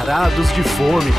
Varados de Fome.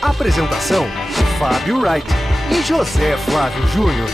Apresentação: Fábio Wright e José Flávio Júnior.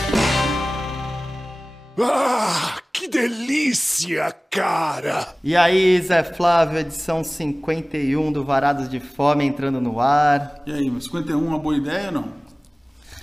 Ah, que delícia, cara! E aí, Zé Flávio, edição 51 do Varados de Fome entrando no ar. E aí, 51 uma boa ideia ou não?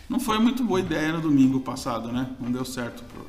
Não foi muito boa ideia no domingo passado, né? Não deu certo pro,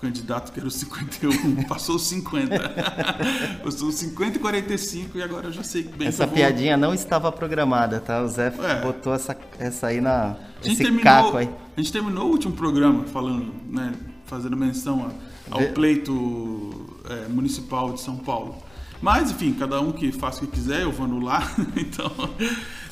candidato que era o 51, passou os 50. passou os 50 e 45 e agora eu já sei bem Essa que eu vou- piadinha não estava programada, tá? O Zé É. botou essa, essa aí na. A gente, Esse terminou, caco aí. a gente terminou o último programa falando, né, fazendo menção a- ao pleito é, municipal de São Paulo. Mas, enfim, cada um que faça o que quiser, eu vou anular. então,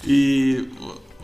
e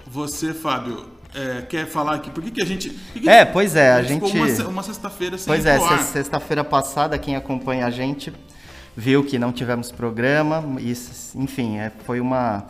você, Fábio, é, quer falar aqui? Por que, que a gente. que que É, pois é, a ficou gente- Uma, se- uma sexta-feira sem Pois é, sexta-feira passada, quem acompanha a gente viu que não tivemos programa. E, enfim, é, foi uma.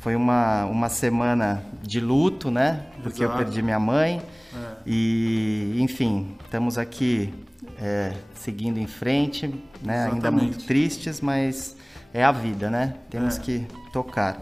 Foi uma, uma semana de luto, né? Porque eu Exato. perdi minha mãe. É. E, enfim, estamos aqui é, seguindo em frente, né? Ainda Exatamente. muito tristes, mas é a vida, né? Temos É. que tocar.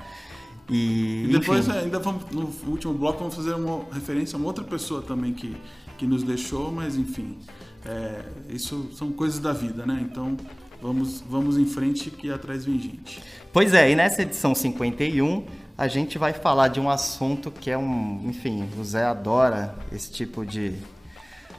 E, E depois enfim, ainda vamos, no último bloco, vamos fazer uma referência a uma outra pessoa também que, que nos deixou, mas enfim, é, isso são coisas da vida, né? Então vamos, vamos em frente que atrás vem gente. Pois é, e nessa edição 51 a gente vai falar de um assunto que é um, enfim, o Zé adora esse tipo de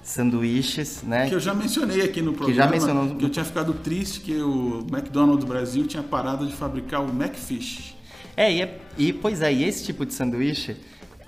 sanduíches, né? Que eu já mencionei aqui no programa, já mencionou. que eu tinha ficado triste que o McDonald's Brasil tinha parado de fabricar o McFish. É, e, é- e, pois é, e esse tipo de sanduíche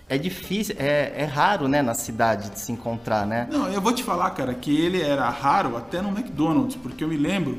é difícil, é, é raro, né, na cidade de se encontrar, né? Não, eu vou te falar, cara, que ele era raro até no McDonald's, porque eu me lembro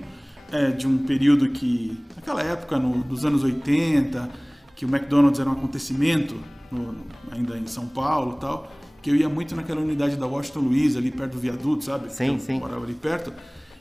é, de um período que, naquela época, no, dos anos 80, que o McDonald's era um acontecimento, no- ainda em São Paulo e tal, que eu ia muito naquela unidade da Washington Luiz, ali perto do viaduto, sabe? Sim, eu sim. morava ali perto.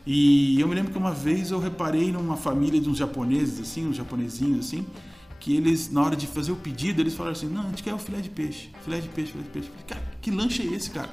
E eu me lembro que uma vez eu reparei numa família de uns japoneses, assim, uns japonesinhos, assim, que eles, na hora de fazer o pedido, eles falaram assim, não, a gente quer o filé de peixe, filé de peixe, filé de peixe. Falei, cara, que lanche é esse, cara?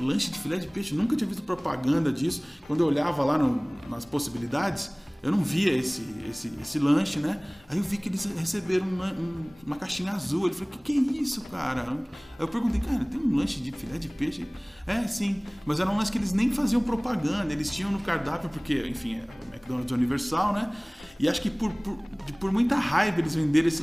Um lanche de filé de peixe? Nunca tinha visto propaganda disso. Quando eu olhava lá no- nas possibilidades, eu não via esse, esse, esse lanche, né? Aí eu vi que eles receberam uma, um- uma caixinha azul. Ele falou, que que é isso, cara? Aí eu perguntei, cara, tem um lanche de filé de peixe? É, sim. Mas era um lanche que eles nem faziam propaganda. Eles tinham no cardápio, porque, enfim, é o McDonald's Universal, né? E acho que por, por, por muita raiva eles venderam esse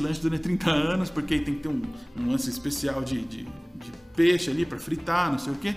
lanche durante 30 anos, porque tem que ter um, um lance especial de, de, de peixe ali para fritar, não sei o quê.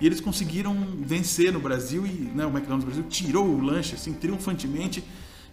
E eles conseguiram vencer no Brasil e né, o McDonald's Brasil tirou o lanche assim triunfantemente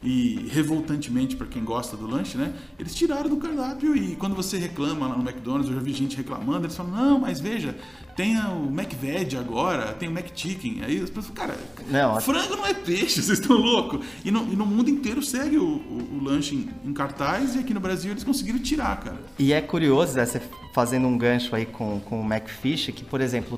e revoltantemente para quem gosta do lanche, né? Eles tiraram do cardápio e quando você reclama lá no McDonald's, eu já vi gente reclamando, eles falam: "Não, mas veja, tem o McVeg agora, tem o McChicken". Aí as pessoas, cara, Não, frango não é peixe, vocês estão loucos. E no, e no mundo inteiro segue o, o- o lanche em, em cartaz e aqui no Brasil eles conseguiram tirar, cara. E é curioso, Zé, você fazendo um gancho aí com, com o McFish, que, por exemplo, o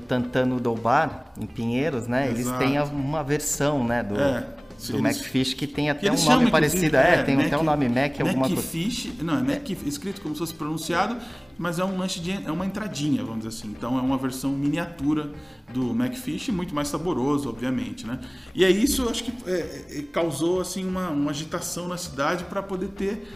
Tantano do Bar, em Pinheiros, né? Eles Exato. têm a- uma versão, né, do, É, do eles- McFish que tem até um nome parecido. inclusive, É, tem até o nome Mac, alguma coisa. Macfish, não, é Mac, escrito como se fosse pronunciado, mas é um lanche de, é uma entradinha, vamos dizer assim. Então é uma versão miniatura do Macfish, muito mais saboroso, obviamente, né? E é isso, eu acho que é, é, causou assim uma, uma agitação na cidade para poder ter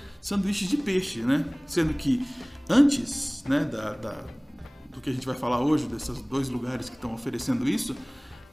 sanduíches de peixe, né? Sendo que antes, né, da, da- do que a gente vai falar hoje, desses dois lugares que estão oferecendo isso,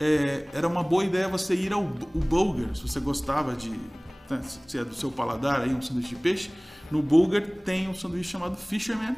é, era uma boa ideia você ir ao o Bulger, se você gostava de, né, se é do seu paladar aí um sanduíche de peixe, no Bulger tem um sanduíche chamado Fisherman,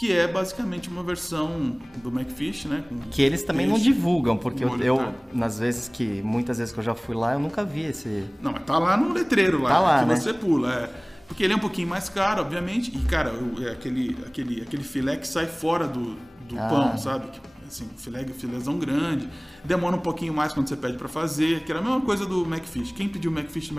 que é basicamente uma versão do McFish, né? Que eles também não divulgam, porque eu, eu, nas vezes que, muitas vezes que eu já fui lá, eu nunca vi esse... Não, mas tá lá no letreiro lá, Tá lá, que né? você pula. É. Porque ele é um pouquinho mais caro, obviamente. E, cara, é aquele, aquele, aquele filé que sai fora do, do Ah. pão, sabe? Assim, filé, filézão grande. Demora um pouquinho mais quando você pede pra fazer. Que era a mesma coisa do McFish. Quem pediu McFish no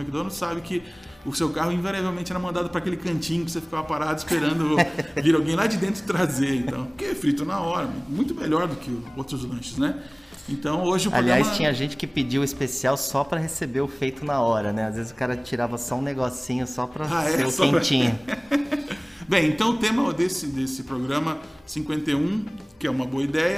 McDonald's sabe que o seu carro invariavelmente era mandado pra aquele cantinho que você ficava parado esperando vir alguém lá de dentro trazer. Então, porque é frito na hora. Muito melhor do que outros lanches, né? Então, hoje o programa... Aliás, tinha gente que pediu especial só pra receber o feito na hora, né? Às vezes o cara tirava só um negocinho só pra Ah, é? ser o Só pra- quentinho. Bem, então o tema desse, desse programa 51, que é uma boa ideia,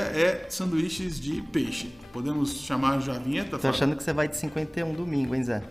é sanduíches de peixe. Podemos chamar já a vinheta? Tô Fábio? achando que você vai de 51 domingo, hein, Zé?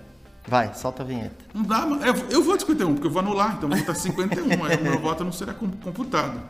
Vai, solta a vinheta. Não dá, mas eu, vou de 51, porque eu vou anular, então vou votar 51, aí o meu voto não será com- computado.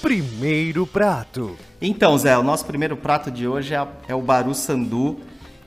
Primeiro prato. Então, Zé, o nosso primeiro prato de hoje é, é o Baru Sandu,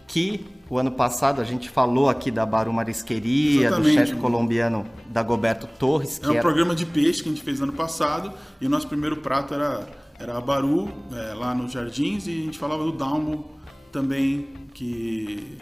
que o ano passado a gente falou aqui da Baru Marisqueria, do chefe colombiano Dagoberto Torres, É que um era- programa de peixe que a gente fez ano passado e o nosso primeiro prato era, era a Baru, é, lá nos Jardins, e a gente falava do Dalmo também, que,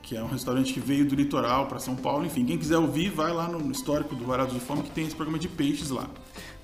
que é um restaurante que veio do litoral para São Paulo. Enfim, quem quiser ouvir, vai lá no histórico do Varado de Fome que tem esse programa de peixes lá.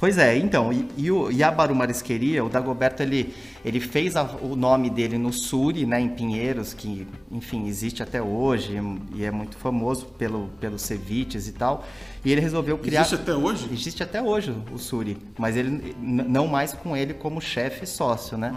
Pois é, então, e, e, o, e a Baru Marisqueria, o Dagoberto, ele, ele fez a- o nome dele no Suri, né, em Pinheiros, que, enfim, existe até hoje e é muito famoso pelo, pelos ceviches e tal, e ele resolveu criar... Existe até hoje? Existe até hoje o Suri, mas ele não mais com ele como chefe e sócio, né?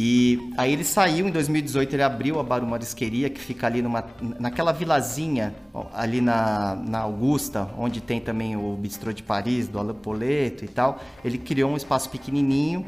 E aí ele saiu em 2018, ele abriu a Baru Marisqueria, que fica ali numa, naquela vilazinha, ali na, na Augusta, onde tem também o Bistrô de Paris, do Alain Poleto e tal. Ele criou um espaço pequenininho.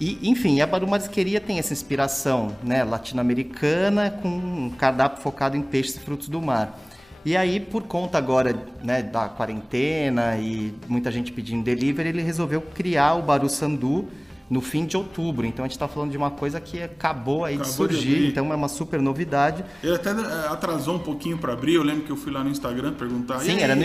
E, enfim, a Baru Marisqueria tem essa inspiração né, latino-americana com um cardápio focado em peixes e frutos do mar. E aí, por conta agora né, da quarentena e muita gente pedindo delivery, ele resolveu criar o Baru Sandu no fim de outubro. Então a gente está falando de uma coisa que acabou aí de Acabou de surgir, abrir. então é uma super novidade. Ele até eh, atrasou um pouquinho para abrir, eu lembro que eu fui lá no Instagram perguntar. "E Sim, aí?" era no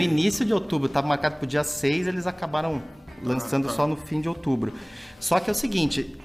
início de outubro, estava marcado para o dia 6, eles acabaram lançando tá. só no fim de outubro. Só que é o seguinte,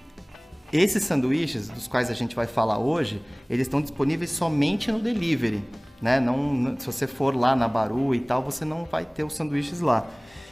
esses sanduíches, dos quais a gente vai falar hoje, eles estão disponíveis somente no delivery. Né? Não- se você for lá na Baru e tal, você não vai ter os sanduíches lá.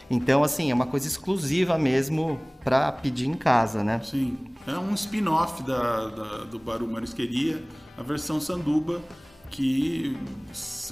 Então, assim, é uma coisa exclusiva mesmo para pedir em casa, né? Sim, é um spin-off da, da- do Baru Marisqueria, a versão sanduba, que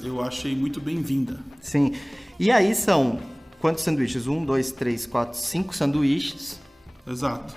eu achei muito bem-vinda. Sim. E aí são quantos sanduíches? Um, dois, três, quatro, cinco sanduíches. Exato.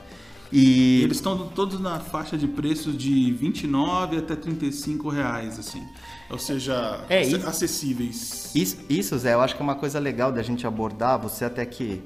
E eles estão todos na faixa de preço de 29 até 35 reais, assim. Ou seja, É, isso- acessíveis. Isso, isso, Zé, eu acho que é uma coisa legal da gente abordar. Você até que,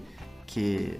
que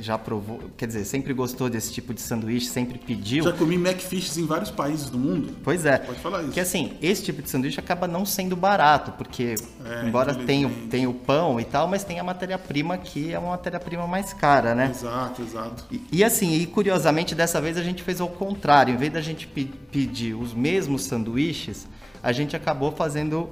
já provou, quer dizer, sempre gostou desse tipo de sanduíche, sempre pediu. Já comi McFishes em vários países do mundo. Pois é. Pode falar isso. Que assim, esse tipo de sanduíche acaba não sendo barato, porque É, embora tenha, tenha o pão e tal, mas tem a matéria-prima que é uma matéria-prima mais cara, né? Exato, exato. E, e assim, e curiosamente dessa vez a gente fez ao contrário. Em vez da gente pe- pedir os mesmos sanduíches, a gente acabou fazendo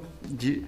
de,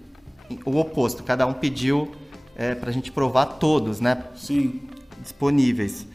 o oposto. Cada um pediu é, para a gente provar todos, né? Sim. Disponíveis.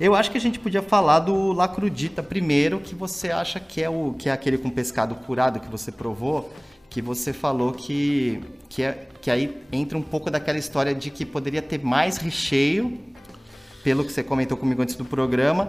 Eu acho que a gente podia falar do lacrudita primeiro, que você acha que é o que é aquele com pescado curado que você provou, que você falou que que, é, que aí entra um pouco daquela história de que poderia ter mais recheio, pelo que você comentou comigo antes do programa,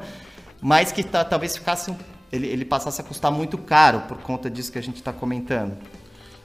mas que tá- talvez ficasse ele, ele passasse a custar muito caro por conta disso que a gente está comentando.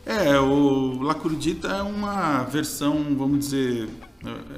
É, o La Crudita é uma versão, vamos dizer,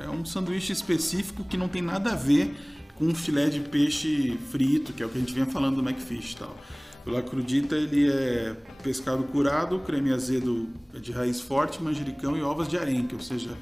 é um sanduíche específico que não tem nada a ver com filé de peixe frito, que é o que a gente vinha falando do McFish e tal. O La Crudita, ele é pescado curado, creme azedo de raiz forte, manjericão e ovas de arenque, ou seja,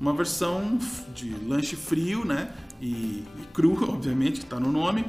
uma versão de lanche frio, né? E, e cru, obviamente, que está no nome,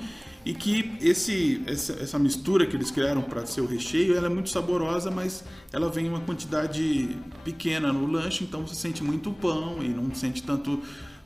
e que esse, essa, essa mistura que eles criaram para ser o recheio, ela é muito saborosa, mas ela vem em uma quantidade pequena no lanche, então você sente muito pão e não sente tanto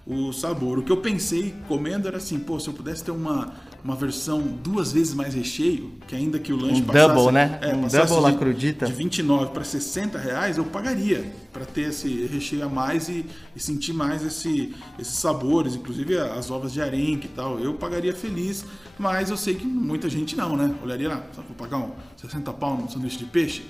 o sabor. O que eu pensei comendo era assim, pô, se eu pudesse ter uma, uma versão duas vezes mais recheio, que ainda que o lanche Um passasse, double, né? é, Um double de- Crudita. de 29 para 60 reais, eu pagaria para ter esse recheio a mais e, e sentir mais esse, esses sabores, inclusive as ovas de arenque e tal. Eu pagaria feliz, mas eu sei que muita gente não, né? Olharia lá, só vou pagar um 60 pau num sanduíche de peixe.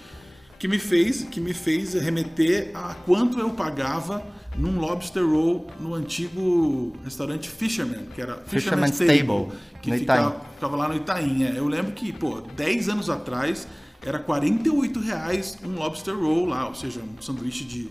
Que me fez, que me fez remeter a quanto eu pagava num lobster roll no antigo restaurante Fisherman, que era Fisherman's Table, que no ficava, lá no Itaim. é. Eu lembro que, pô, 10 anos atrás era 48 reais um lobster roll lá, ou seja, um sanduíche de,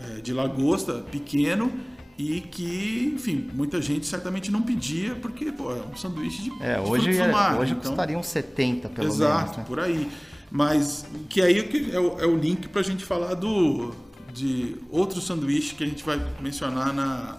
eh, de lagosta pequeno e que, enfim, muita gente certamente não pedia porque, pô, é um sanduíche de, É, de hoje, é- mar, hoje então- custaria uns 70 pelo Exato, menos. Né? por aí. Mas que aí que é o, é o link pra gente falar do de outro sanduíche que a gente vai mencionar na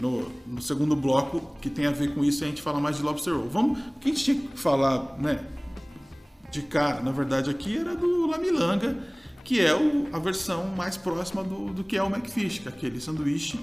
no, no segundo bloco que tem a ver com isso e a gente fala mais de lobster roll. Vamos, o que a gente tinha que falar, né? de cara. Na verdade, aqui era do Lamilanga, que é o, a versão mais próxima do, do que é o McFish, que é aquele sanduíche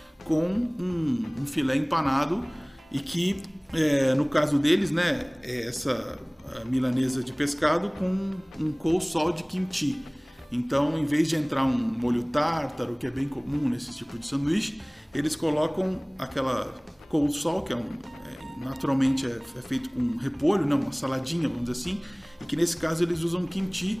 com um, um filé empanado e que, é, no caso deles, né, é essa milanesa de pescado com um coleslaw de kimchi. Então, em vez de entrar um molho tártaro, que é bem comum nesse tipo de sanduíche, eles colocam aquela coleslaw, que é um, é, naturalmente é, é, feito com repolho, não, uma saladinha, vamos dizer assim, e que nesse caso eles usam kimchi,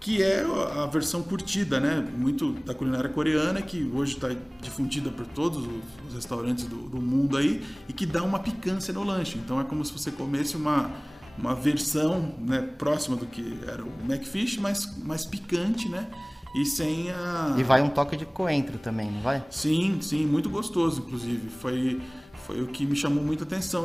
que é a versão curtida, né? Muito da culinária coreana, que hoje está difundida por todos os restaurantes do, do, mundo aí, e que dá uma picância no lanche. Então é como se você comesse uma, uma versão né, próxima do que era o McFish, mas mais picante, né? E sem a. E vai um toque de coentro também, não vai? Sim, sim, muito gostoso, inclusive. Foi, foi o que me chamou muita atenção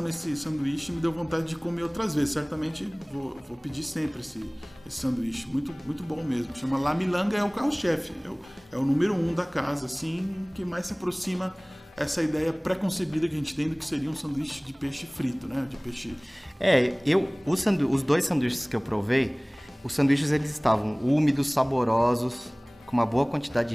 nesse sanduíche e me deu vontade de comer outras vezes. Certamente vou, vou pedir sempre esse, esse sanduíche. Muito, muito bom mesmo. Chama La Milanga, é o carro-chefe. É o, é o número um da casa, assim, que mais se aproxima essa ideia pré-concebida que a gente tem do que seria um sanduíche de peixe frito, né? De peixe. É, eu, os, os dois sanduíches que eu provei, os sanduíches eles estavam úmidos, saborosos, com uma boa quantidade de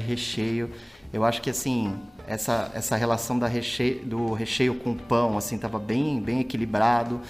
recheio. Eu acho que assim, essa, essa relação da recheio, do recheio com pão, assim, tava bem, bem equilibrado.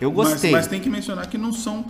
Eu gostei. Mas, mas tem que mencionar que não são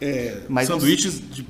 é, sanduíches os... de,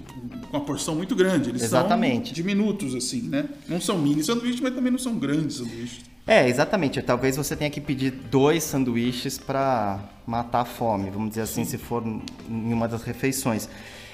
uma porção muito grande. Eles exatamente. são diminutos, assim, né? Não são mini sanduíches, mas também não são grandes sanduíches. É, exatamente. Talvez você tenha que pedir dois sanduíches para matar a fome, vamos dizer assim, Sim. se for em uma das refeições.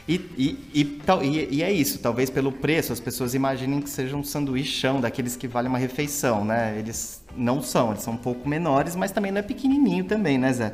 E, e, e, e, e, é isso, talvez pelo preço as pessoas imaginem que seja um sanduíchão daqueles que vale uma refeição, né? Eles não são, eles são um pouco menores, mas também não é pequenininho também, né, Zé?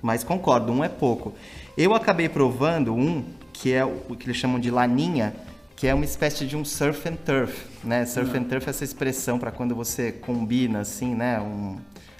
Mas concordo, um é pouco. Eu acabei provando um que é o que eles chamam de laninha, que é uma espécie de um surf and turf, né? Surf and turf é essa expressão para quando você combina assim, né, um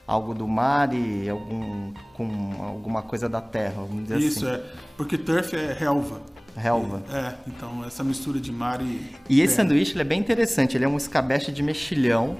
algo do mar e algum com alguma coisa da terra, vamos dizer Isso assim. é, porque turf é relva. Relva. É, então essa mistura de mar e. E esse sanduíche é bem interessante. Ele é um escabeche de mexilhão.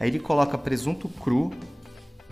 Aí ele coloca presunto cru,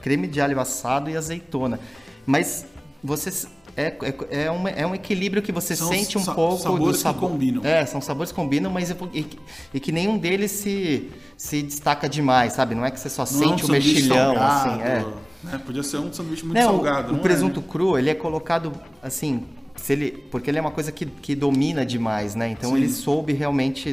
creme de alho assado e azeitona. Mas você é, é, é, um, é um equilíbrio que você são sente um sa pouco sabores do sabor. que combinam. É, são sabores que combinam, mas e, e, que nenhum deles se, se destaca demais, sabe? Não é que você só não sente é um o mexilhão, salgado, assim. É. Né? Podia ser um sanduíche muito não, salgado. O, o presunto é, né? cru, ele é colocado assim se ele, porque ele é uma coisa que, que domina demais, né? Então Sim. ele soube realmente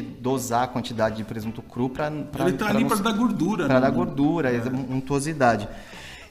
dosar a quantidade de presunto cru para Ele tá ali para dar gordura, Para né? dar gordura, é. untuosidade.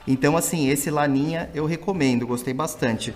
Então assim, esse laninha eu recomendo, gostei bastante.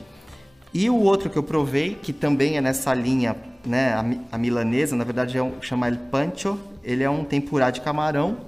E o outro que eu provei, que também é nessa linha, né, a, a milanesa, na verdade é um, chama ele pancho, ele é um tempurá de camarão.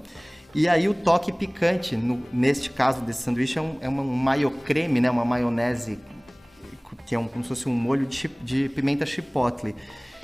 E aí o toque picante, no, neste caso desse sanduíche, é um, é um maio creme, né, uma maionese que é um, como se fosse um molho de, de pimenta chipotle.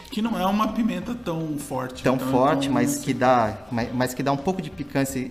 Que não é uma pimenta tão forte. Tão então, forte, então, mas, assim. que dá, mas, mas, que dá um pouco de picância e,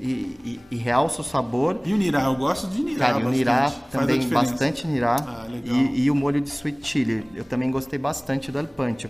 e, e, realça o sabor. E o nirá, eu gosto de nirá Cara, e o nirá também, bastante nirá. Ah, e, e, o molho de sweet chili, eu também gostei bastante do alpancho.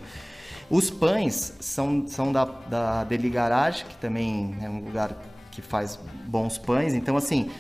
Os pães são, são da, da Deli Garage, que também é um lugar que faz bons pães. Então, assim,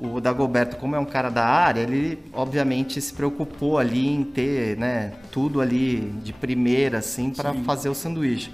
o Dagoberto, como é um cara da área, ele obviamente se preocupou ali em ter, né, tudo ali de primeira, assim, para fazer o sanduíche.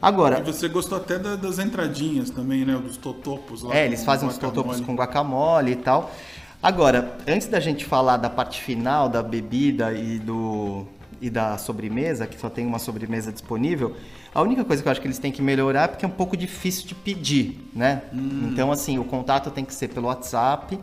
Agora. E você gostou até das entradinhas também, né? Dos totopos lá. É, eles fazem os totopos com guacamole e tal. Agora, antes da gente falar da parte final da bebida e do e da sobremesa, que só tem uma sobremesa disponível, a única coisa que eu acho que eles têm que melhorar é porque é um pouco difícil de pedir, né? Hum. Então, assim, o contato tem que ser pelo WhatsApp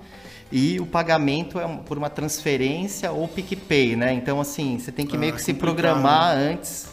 e o pagamento é por uma transferência ou PicPay, né? Então, assim, você tem que ah, meio que se programar né? antes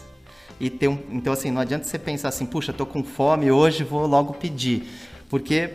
e ter um... Então, assim, não adianta você pensar assim, puxa, tô com fome, hoje vou logo pedir. Porque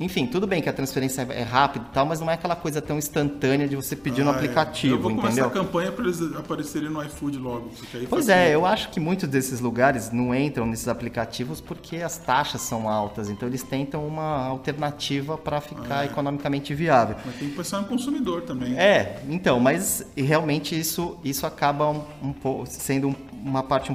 enfim, tudo bem que a transferência é rápida e tal, mas não é aquela coisa tão instantânea de você pedir ah, no aplicativo, é. eu vou entendeu? a campanha para eles aparecerem no iFood logo. pois é, eu acho que muitos desses lugares não entram nesses aplicativos porque as taxas são altas, então eles tentam uma alternativa para ficar é. economicamente viável. Mas tem que pensar no consumidor também. É, então, mas realmente isso, isso acaba um, um pouco sendo um, uma parte um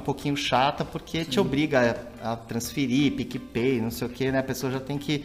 pouquinho chata porque Sim. te obriga a, a transferir, PicPay, não sei o que, né? A pessoa já tem que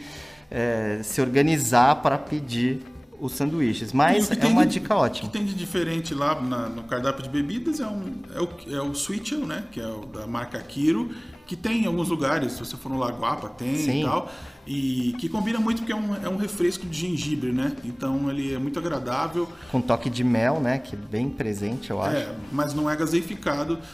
é, se organizar para pedir os sanduíches. Mas o é uma de- dica O ótima. que tem de diferente lá na- no cardápio de bebidas é, um, é, o, é o Switchel, né? Que é o da marca Kiro, que tem em alguns lugares, se você for no Lagoapa, tem Sim. e tal. E que combina muito porque é um, é um refresco de gengibre, né? Então ele é muito agradável, Com toque de mel, né? Que é bem presente, eu acho. é, mas não é gaseificado.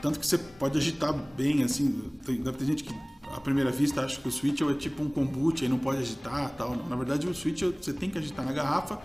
Tanto que você pode agitar bem, assim. Tem, deve ter gente que, à primeira vista, acha que o Switchel é tipo um kombucha e não pode agitar tal. Na verdade, o Switchel você tem que agitar na garrafa.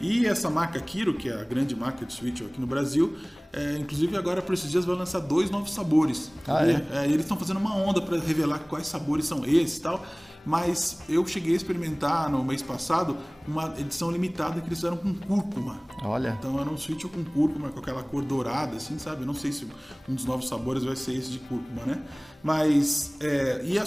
E essa marca Kiro, que é a grande marca de Switchel aqui no Brasil, é, inclusive agora por esses dias vai lançar dois novos sabores. Ah, E, é? é, eles estão fazendo uma onda para revelar quais sabores são esses e tal. Mas eu cheguei a experimentar no mês passado uma edição limitada que eles fizeram com cúrcuma. Olha. Então era um switch com cúrcuma, com aquela cor dourada, assim, sabe? Eu não sei se um dos novos sabores vai ser esse de cúrcuma, né? Mas, é, e a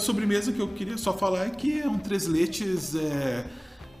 sobremesa que eu queria só falar é que é um três leites é,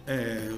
é,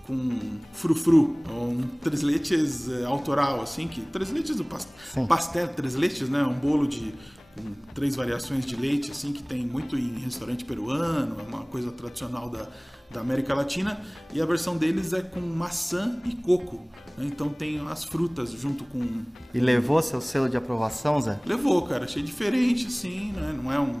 com frufru, ou um três leites é, autoral, assim, que três leites do pas- Sim. pastel três leites, né? Um bolo de com três variações de leite, assim, que tem muito em restaurante peruano, é uma coisa tradicional da, da América Latina, e a versão deles é com maçã e coco. né? Então tem as frutas junto com. E levou seu selo de aprovação, Zé? Levou, cara, achei diferente, assim, né? Não é um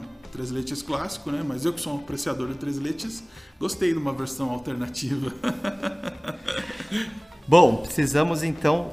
três leites clássico, né? Mas eu que sou um apreciador de três leites, gostei de uma versão alternativa. Bom, precisamos então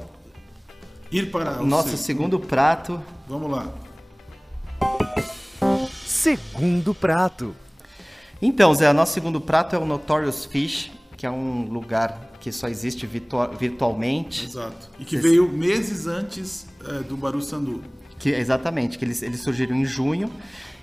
Ir para o nosso se- segundo prato. Vamos lá. Segundo prato. Então, Zé, o nosso segundo prato é o Notorious Fish, que é um lugar que só existe virtua- virtualmente. Exato. E que veio meses antes é, do Baru Sandu. Que, exatamente, que eles, eles surgiram em junho.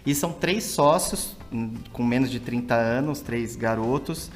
E são três sócios hum, com menos de 30 anos, três garotos.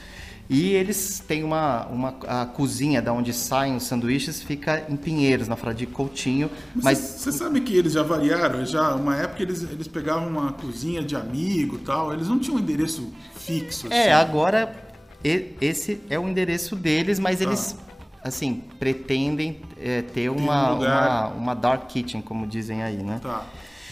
E eles têm uma, uma a cozinha da onde saem os sanduíches fica em Pinheiros, na Fradique Coutinho. Mas você sabe que eles já variaram, já uma época eles, eles pegavam uma cozinha de amigo e tal, eles não tinham um endereço fixo. é, assim. agora e- esse é o endereço deles, mas eles assim pretendem é, ter uma, um uma, uma dark kitchen, como dizem aí, né? Tá.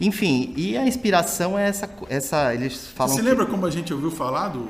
Enfim, e a inspiração é essa, essa eles falam Você que- lembra como a gente ouviu falar do.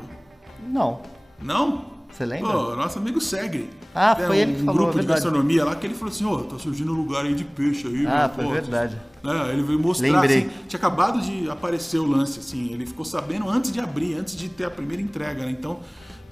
Não. Não? Você lembra? Pô, nosso amigo Segre. Ah, Tem foi um, ele que um falou, grupo é de gastronomia lá que ele falou assim: ó, tá surgindo um lugar aí de peixe aí. Ah, meu, foi pô, verdade. É, ele veio mostrar, Lembrei. assim, tinha acabado de aparecer o lance, assim, ele ficou sabendo antes de abrir, antes de ter a primeira entrega, né? Então,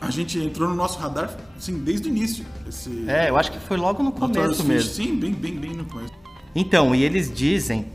a gente entrou no nosso radar, assim, desde o início. Esse É, eu acho que foi logo no começo mesmo. Sim, bem, bem, bem no começo. Então, e eles dizem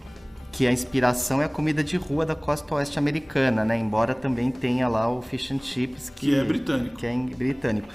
que a inspiração é a comida de rua da costa oeste americana, né? Embora também tenha lá o fish and chips que, Que é britânico. que é britânico.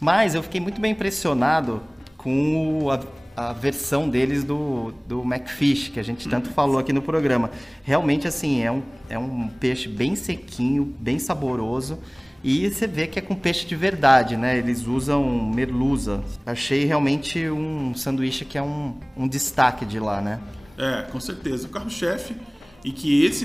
Mas eu fiquei muito bem impressionado com a, a versão deles do, do McFish, que a gente tanto falou aqui no programa. Realmente, assim, é um, é um peixe bem sequinho, bem saboroso. E você vê que é com peixe de verdade, né? Eles usam merluza. Achei realmente um sanduíche que é um, um destaque de lá, né? É, com certeza. O carro-chefe. E que esse,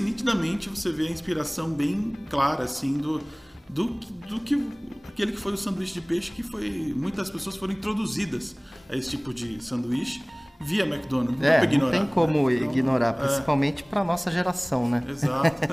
nitidamente, você vê a inspiração bem clara, assim, do, do, do que aquele que foi o sanduíche de peixe, que foi. Muitas pessoas foram introduzidas a esse tipo de sanduíche via McDonald's. Não É, pra não ignorar, tem né? como Então, ignorar, é, principalmente pra nossa geração, né? Exato.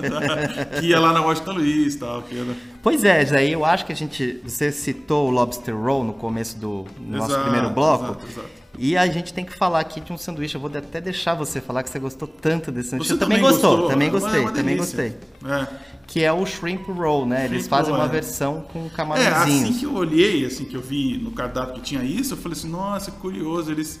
que ia lá na Washington Luiz tal. Que era... Pois é, Zé, eu acho que a gente. Você citou o Lobster Roll no começo do nosso Exato, primeiro bloco. exato, exato. E a gente tem que falar aqui de um sanduíche. Eu vou até deixar você falar que você gostou tanto desse sanduíche. Você eu também, gostou, também É uma- gostei, é também gostei. É. Que é o Shrimp Roll, né? Eles Shrimp fazem roll, uma é. versão com É, camarãozinhos. assim que eu olhei, assim que eu vi no cardápio que tinha isso, eu falei assim, nossa, curioso, eles,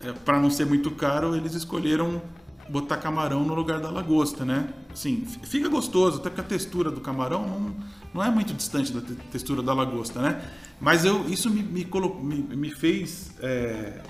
é, para não ser muito caro, eles escolheram botar camarão no lugar da lagosta, né? Assim, f- fica gostoso, até porque a textura do camarão não, não é muito distante da te- textura da lagosta, né? Mas eu, isso me, me, me, me fez é,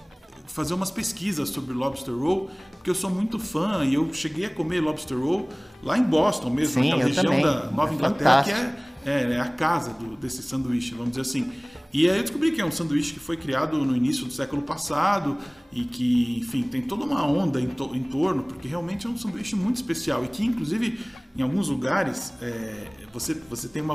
fazer umas pesquisas sobre lobster roll, porque eu sou muito fã e eu cheguei a comer lobster roll lá em Boston mesmo, Sim, naquela região também. da Nova É Inglaterra, que fantástico. é é, é a casa do- desse sanduíche, vamos dizer assim. E aí eu descobri que é um sanduíche que foi criado no início do século passado e que, enfim, tem toda uma onda em, to- em torno, porque realmente é um sanduíche muito especial e que, inclusive, em alguns lugares, é, você, você tem uma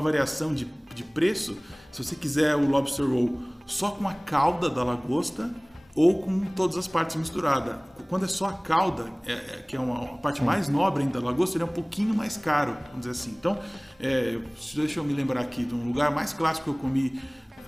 variação de, de preço. Se você quiser o lobster roll só com a cauda da lagosta ou com todas as partes misturadas. Quando é só a cauda, é- é- que é uma, uma parte mais nobre ainda da lagosta, ele é um pouquinho mais caro, vamos dizer assim. Então, é, deixa eu me lembrar aqui de um lugar mais clássico que eu comi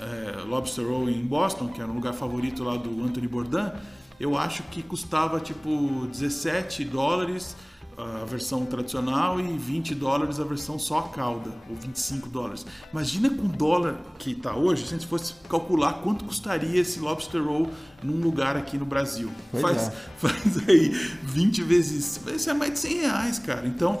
é, Lobster Roll em Boston, que era um lugar favorito lá do Anthony Bourdain, eu acho que custava tipo 17 dólares a versão tradicional e 20 dólares a versão só a cauda, ou 25 dólares. Imagina com o dólar que está hoje, se a gente fosse calcular quanto custaria esse lobster roll num lugar aqui no Brasil. faz, é. faz aí 20 vezes, isso é mais de 100 reais, cara. Então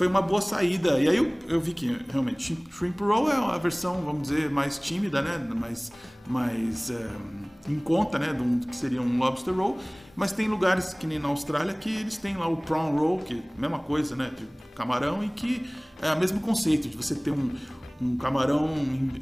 foi uma boa saída. E aí eu, eu vi que realmente shrimp roll é a versão, vamos dizer, mais tímida, né? Mais, mais é, em conta, né? Do que seria um lobster roll. Mas tem lugares que nem na Austrália que eles têm lá o prawn roll, que é a mesma coisa, né, de camarão, e que é o mesmo conceito de você ter um, um camarão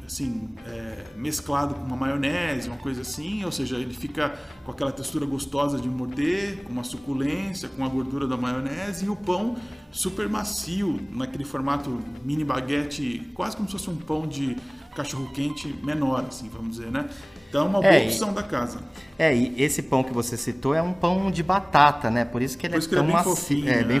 assim é, mesclado com uma maionese, uma coisa assim, ou seja, ele fica com aquela textura gostosa de morder, com uma suculência, com a gordura da maionese e o pão super macio, naquele formato mini baguete, quase como se fosse um pão de cachorro quente menor, assim, vamos dizer, né? Então é uma boa é, opção da casa. É, e esse pão que você citou é um pão de batata, né? Por isso que ele Por é tão é bem macio, fofinho. É, né? bem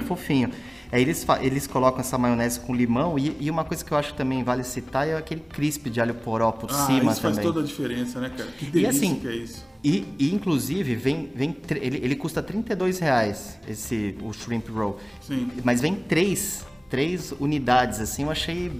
fofinho. É, eles, eles colocam essa maionese com limão e, e, uma coisa que eu acho também vale citar é aquele crisp de alho poró por ah, cima isso também. faz toda a diferença, né, cara? Que delícia e assim, que é isso. E, e, inclusive vem, vem ele, ele custa 32 reais esse o shrimp roll. Sim. Mas vem três, três unidades assim. Eu achei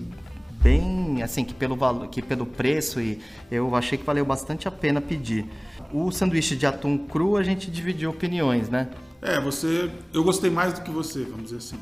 bem assim que pelo valor, que pelo preço e eu achei que valeu bastante a pena pedir. O sanduíche de atum cru a gente dividiu opiniões, né? É, você, eu gostei mais do que você, vamos dizer assim.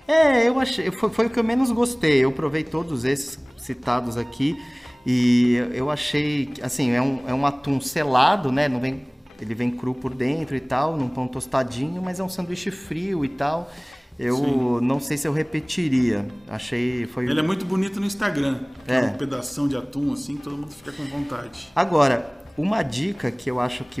É, eu achei, foi, foi o que eu menos gostei. Eu provei todos esses citados aqui e eu achei, assim, é um, é um atum selado, né? Não vem, ele vem cru por dentro e tal, num pão tostadinho, mas é um sanduíche frio e tal. Eu Sim. não sei se eu repetiria. Achei foi. Ele é muito bonito no Instagram. É. Um pedação de atum assim, todo mundo fica com vontade. Agora, uma dica que eu acho que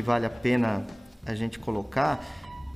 vale a pena a gente colocar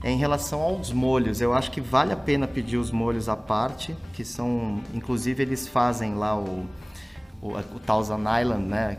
é em relação aos molhos. Eu acho que vale a pena pedir os molhos à parte, que são, inclusive eles fazem lá o o, o Thousand Island, né?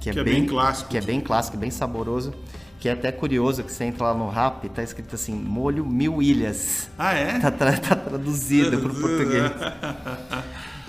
Que é, que é bem, bem, clássico. Que é bem clássico, bem saboroso. Que é até curioso que você entra lá no rap, tá escrito assim, molho mil ilhas. Ah, é? Tá, tra tá traduzido pro português.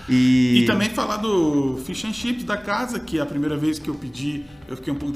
E... e... também falar do fish and chips da casa, que a primeira vez que eu pedi, eu fiquei um pouco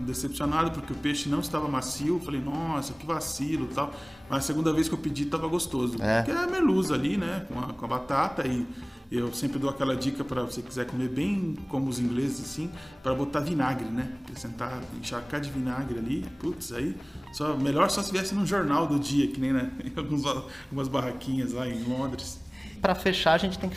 decepcionado porque o peixe não estava macio. Falei, nossa, que vacilo e tal. Mas a segunda vez que eu pedi estava gostoso. É. Porque é a merluza ali, né? Com a, com a batata e eu sempre dou aquela dica para você quiser comer bem como os ingleses assim, para botar vinagre, né? Acrescentar, encharcar de vinagre ali, putz, aí só melhor só se viesse num jornal do dia, que nem né, em alguns, algumas barraquinhas lá em Londres. Para fechar, a gente tem que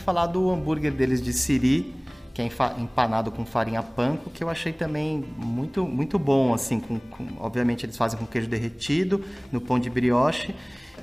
falar do hambúrguer deles de siri, que é empanado com farinha panko, que eu achei também muito muito bom assim, com, com obviamente eles fazem com queijo derretido no pão de brioche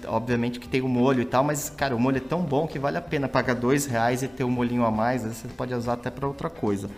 obviamente que tem o molho e tal, mas, cara, o molho é tão bom que vale a pena pagar dois reais e ter um molhinho a mais, você pode usar até para outra coisa.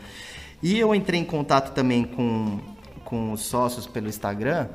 E eu entrei em contato também com, com os sócios pelo Instagram,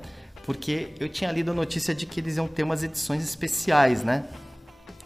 porque eu tinha lido a notícia de que eles iam ter umas edições especiais, né?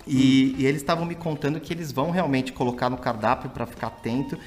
E, e eles estavam me contando que eles vão realmente colocar no cardápio para ficar atento,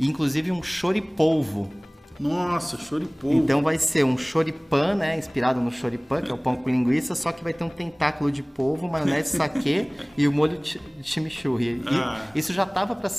inclusive um choripolvo, nossa, choripolvo. Então vai ser um choripan, né? Inspirado no choripan, que é o pão com linguiça, só que vai ter um tentáculo de polvo, maionese saquê e o molho de chimichurri. E ah. isso já estava para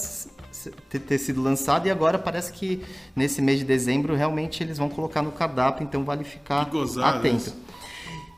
ter sido lançado e agora parece que nesse mês de dezembro realmente eles vão colocar no cardápio, então vale ficar atento.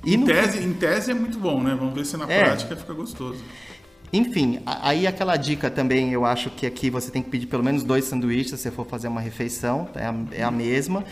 E em, no... tese, em tese é muito bom, né? Vamos ver se na é. prática fica gostoso. Enfim, aí aquela dica também, eu acho que aqui você tem que pedir pelo menos dois sanduíches se você for fazer uma refeição, é a, é a mesma.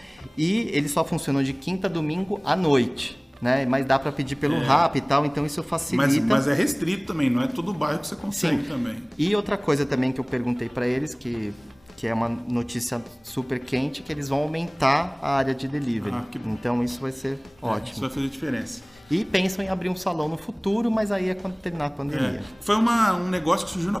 E ele só funciona de quinta a domingo à noite. Né? Mas dá para pedir pelo é. rap e tal, então isso facilita. Mas, mas, é restrito também, não é todo bairro que você consegue Sim. também. E outra coisa também que eu perguntei para eles, que, que é uma notícia super quente, que eles vão aumentar a área de delivery. Ah, então isso vai ser é, ótimo. Isso vai fazer diferença. E pensam em abrir um salão no futuro, mas aí é quando terminar a pandemia. É. Foi uma, um negócio que surgiu na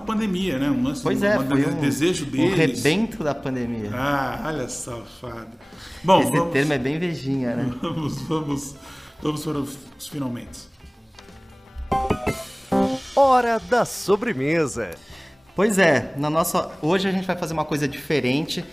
pandemia, né? Um lance, pois é, um, foi um desejo deles. Um rebento da pandemia. Ah, olha safado. Bom, Esse vamos, termo é bem vejinha, né? Vamos, vamos, vamos para os finalmente. Hora da sobremesa. Pois é, na nossa hoje a gente vai fazer uma coisa diferente.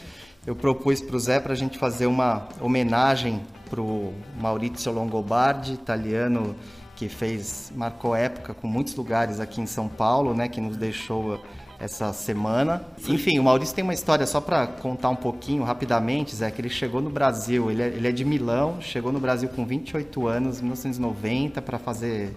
Eu propus para o Zé para a gente fazer uma homenagem para o Maurizio Longobardi, italiano que fez marcou época com muitos lugares aqui em São Paulo, né, que nos deixou essa semana. Enfim, o Maurício tem uma história só para contar um pouquinho rapidamente, Zé, que ele chegou no Brasil, ele é, ele é de Milão, chegou no Brasil com 28 anos, 1990, para fazer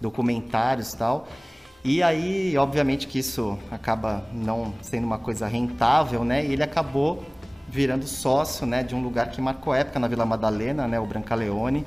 documentários e tal. E aí, obviamente que isso acaba não sendo uma coisa rentável, né? E ele acabou virando sócio, né, de um lugar que marcou época na Vila Madalena, né, o Brancaleone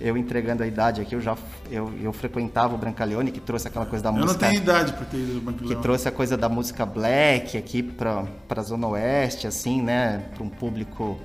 eu entregando a idade aqui, eu já eu, eu frequentava o Brancaleone, que trouxe aquela coisa da eu música. Eu não tenho idade para ter ido Que trouxe a coisa da música black aqui para a Zona Oeste, assim, né? Para um público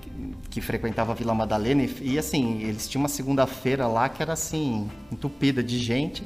que, que, frequentava a Vila Madalena. E, e assim, eles tinham uma segunda-feira lá que era assim, entupida de gente.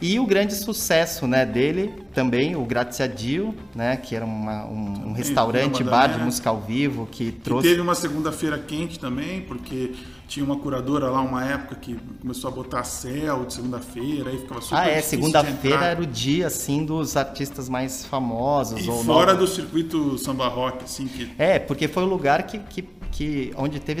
E o grande sucesso né, dele também, o Graziadio, né, que era uma, um, um restaurante, bar de música ao vivo, que trouxe... E teve uma segunda-feira quente também, porque tinha uma curadora lá uma época que começou a botar céu de segunda-feira, aí ficava super Ah, é, segunda-feira era o dia assim dos artistas mais famosos e ou fora do circuito samba rock assim que É, porque foi o lugar que, que, que onde teve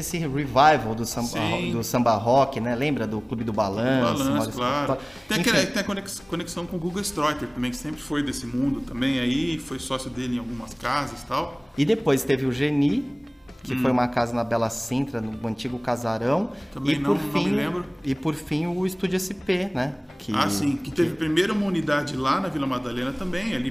esse revival do samba, do samba rock, né? Lembra do Clube do Balanço? Balanço, claro. Tem, aquele, tem a conexão com o Google Stroiter também, que sempre foi desse mundo também aí, foi sócio dele em algumas casas e tal. E depois teve o Geni, que hum. foi uma casa na Bela Sintra, no antigo casarão. Também e não, por não fim, me lembro. E por fim o Estúdio SP, né? Que, ah, sim, que, que teve primeiro uma unidade lá na Vila Madalena também, ali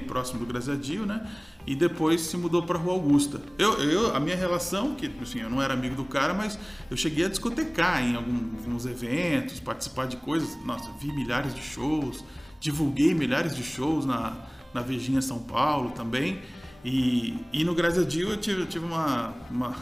próximo do Graziadio, né? E depois se mudou para Rua Augusta. Eu, eu, a minha relação, que assim, eu não era amigo do cara, mas eu cheguei a discotecar em alguns, alguns eventos, participar de coisas. Nossa, vi milhares de shows, divulguei milhares de shows na, na Vejinha São Paulo também. E, e no Graças a Dio eu tive, eu tive uma, uma,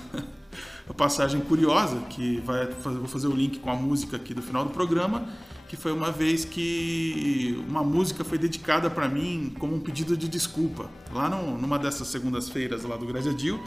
passagem curiosa, que vai fazer, vou fazer o link com a música aqui do final do programa, que foi uma vez que uma música foi dedicada para mim como um pedido de desculpa, lá no, numa dessas segundas-feiras lá do Graças a Dio,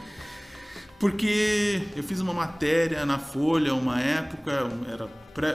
porque eu fiz uma matéria na Folha uma época, era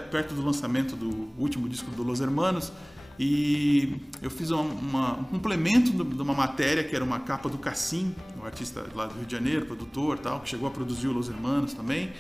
perto do lançamento do último disco do Los Hermanos, e eu fiz uma, uma, um complemento de uma matéria que era uma capa do Cassim, um artista lá do Rio de Janeiro, produtor tal, que chegou a produzir o Los Hermanos também.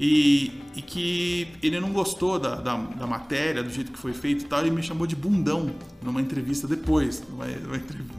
E, e que ele não gostou da, da, da, matéria, do jeito que foi feito e tal, e me chamou de bundão numa entrevista depois. Numa, numa entrevista,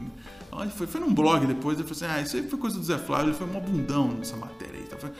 foi, foi num blog depois, ele falou assim: Ah, isso aí foi coisa do Zé Flávio, ele foi um bundão nessa matéria aí.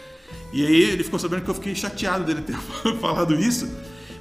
E aí ele ficou sabendo que eu fiquei chateado dele ter falado isso.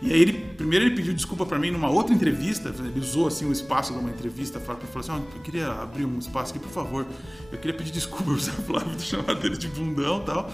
E aí ele, primeiro ele pediu desculpa para mim numa outra entrevista, ele usou assim o espaço de uma entrevista, falou assim, oh, eu queria abrir um espaço aqui, por favor, eu queria pedir desculpa pro Zé Flávio ter chamado ele de bundão e tal.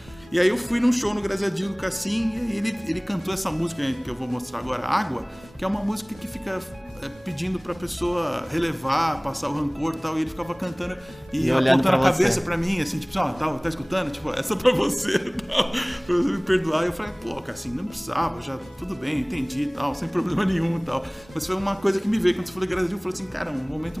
E aí eu fui num show no Graziadinho do Cassim e ele, ele cantou essa música que eu vou mostrar agora, Água, que é uma música que fica é, pedindo pra pessoa relevar, passar o rancor e tal, e ele ficava cantando e, e apontando a cabeça pra mim, assim, tipo, ó, oh, tá, tá escutando? Tipo, essa é pra você tal, pra você me perdoar. E eu falei, pô, assim, não precisava, já tudo bem, entendi e tal, sem problema nenhum e tal. Mas foi uma coisa que me veio quando você falou Graziadinho, eu falei assim, cara, um momento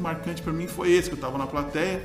marcante pra mim foi esse, que eu tava na plateia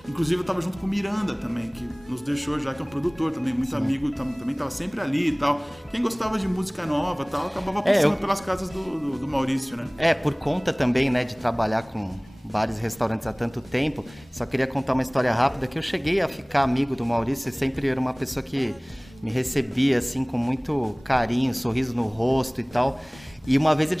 Inclusive eu estava junto com o Miranda também, que nos deixou já, que é um produtor também, muito Sim. amigo, também estava sempre ali e tal. Quem gostava de música nova tal, acabava passando é, eu... pelas casas do, do, do, Maurício, né? É, por conta também, né, de trabalhar com bares e restaurantes há tanto tempo, só queria contar uma história rápida, que eu cheguei a ficar amigo do Maurício, e sempre era uma pessoa que me recebia, assim, com muito carinho, sorriso no rosto e tal. E uma vez ele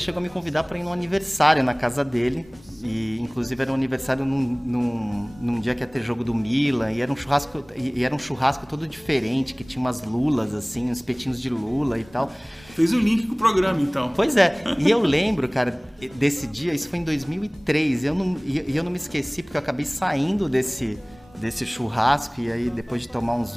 chegou a me convidar para ir num aniversário na casa dele. E inclusive era um aniversário num, num, num, dia que ia ter jogo do Milan. E era um churrasco, e era um churrasco todo diferente, que tinha umas lulas, assim, uns petinhos de lula e tal. Fez o link com o programa, então. Pois é. E eu lembro, cara, desse dia, isso foi em 2003. Eu não, e eu não me esqueci, porque eu acabei saindo desse desse churrasco e aí depois de tomar uns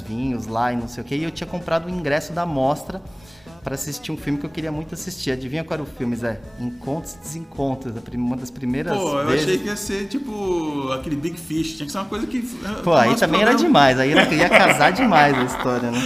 vinhos lá e não sei o que, e eu tinha comprado o ingresso da mostra para assistir um filme que eu queria muito assistir. Adivinha qual era o filme, Zé? Encontros e Desencontros, uma das primeiras Pô, eu vezes... achei que ia ser tipo aquele Big Fish, tinha que ser uma coisa que... Pô, aí também programa. era demais, aí ia casar demais a história, né?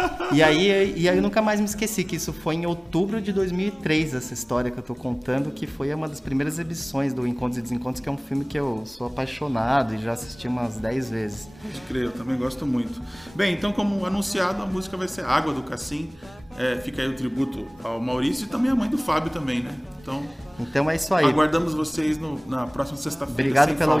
E aí, e aí eu nunca mais me esqueci que isso foi em outubro de 2003, essa história que eu tô contando, que foi uma das primeiras exibições do Encontros e Desencontros, que é um filme que eu sou apaixonado e já assisti umas 10 vezes. Pode crer, eu também gosto muito. Bem, então como anunciado, a música vai ser Água do Cassim, é, fica aí o tributo ao Maurício e também à mãe do Fábio também, né? Então, então é isso aí. Aguardamos vocês no, na próxima sexta-feira. Obrigado pela falta.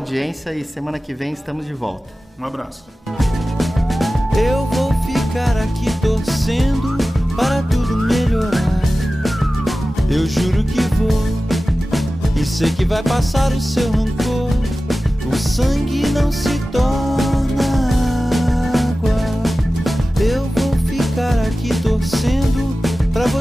audiência e semana que vem estamos de volta. Um abraço. Eu vou ficar aqui torcendo para tudo melhorar. Eu juro que vou. E sei que vai passar o seu rancor. O sangue não se torna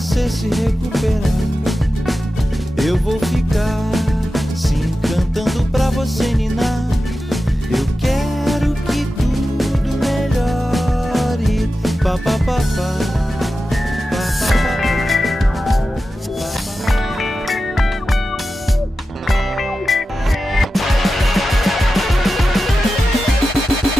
você se recuperar. Eu vou ficar sim cantando pra você ninar.